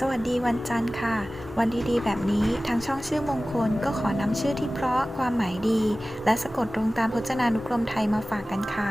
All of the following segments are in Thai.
สวัสดีวันจันทร์ค่ะ วันดีๆ แบบนี้ทางช่องชื่อมงคลก็ขอนำชื่อที่เพราะความหมายดี และสะกดตรงตามพจนานุกรมไทยมาฝากกันค่ะ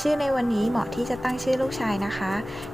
ชื่อในวันนี้เหมาะที่จะตั้งชื่อลูกชายนะคะ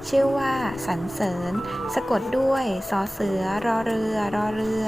ชื่อว่าสรรเสริญ สะกดด้วยสอเสือ รอเรือ รอเรือ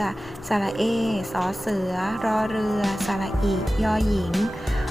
สระเอสอเสือ รอเรือ สระอียอหญิง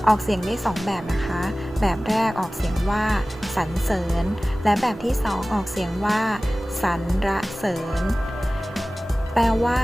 ออกเสียงได้สองแบบนะคะ แบบแรกออกเสียงว่าสรรเสริญ และแบบที่สองออกเสียงว่าสรรระเสริญ แปลว่า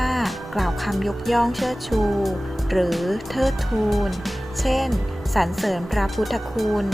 กล่าวคำยกย่องเชิดชู หรือเทิดทูน เช่นสรรเสริญพระพุทธคุณ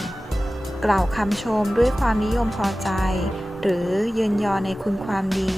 กล่าวคำชมด้วยความนิยมพอใจ หรือยืนยอในคุณความดี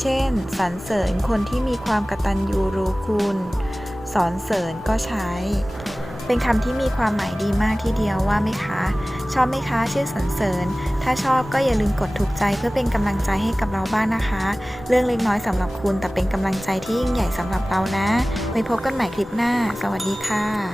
เช่นสรรเสริญคนที่มีความกตัญญูรู้คุณ สอนเสริญก็ใช้ เป็นคำที่มีความหมายดีมากทีเดียวว่าไหมคะ ชอบไหมคะชื่อสรรเสริญ ถ้าชอบก็อย่าลืมกดถูกใจเพื่อเป็นกำลังใจให้กับเราบ้างนะคะ เรื่องเล็กน้อยสำหรับคุณแต่เป็นกำลังใจที่ยิ่งใหญ่สำหรับเรานะไว้พบกันใหม่คลิปหน้า สวัสดีค่ะ